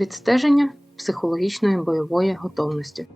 Відстеження психологічної бойової готовності.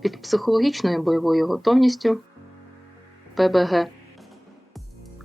Під психологічною бойовою готовністю ПБГ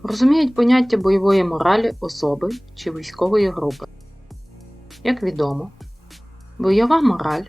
розуміють поняття бойової моралі особи чи військової групи. Як відомо, бойова мораль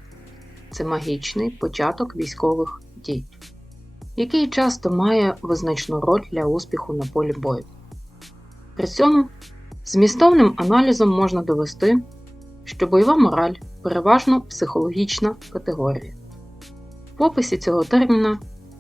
це магічний початок військових дій, який часто має визначну роль для успіху на полі бою. При цьому змістовним аналізом можна довести, що бойова мораль переважно психологічна категорія. В описі цього терміна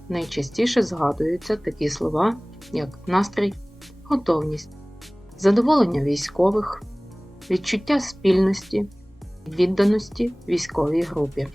найчастіше згадуються такі слова, як настрій, готовність, задоволення військових, відчуття спільності, відданості військовій групі,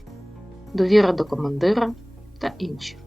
довіра до командира та інші.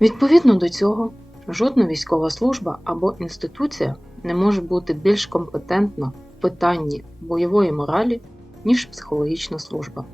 Відповідно до цього, жодна військова служба або інституція не може бути більш компетентна питанні бойової моралі, ніж психологічна служба.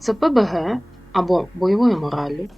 За ПБГ або бойовою мораллю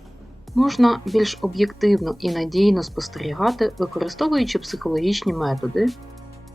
можна більш об'єктивно і надійно спостерігати, використовуючи психологічні методи,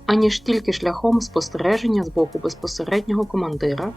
аніж тільки шляхом спостереження з боку безпосереднього командира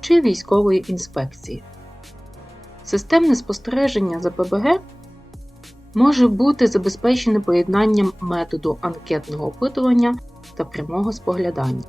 чи військової інспекції. Системне спостереження за ПБГ може бути забезпечене поєднанням методу анкетного опитування та прямого споглядання.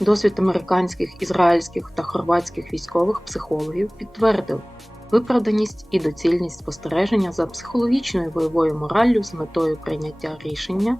Досвід американських, ізраїльських та хорватських військових психологів підтвердив виправданість і доцільність спостереження за психологічною бойовою мораллю з метою прийняття рішення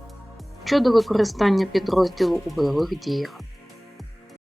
щодо використання підрозділу у бойових діях.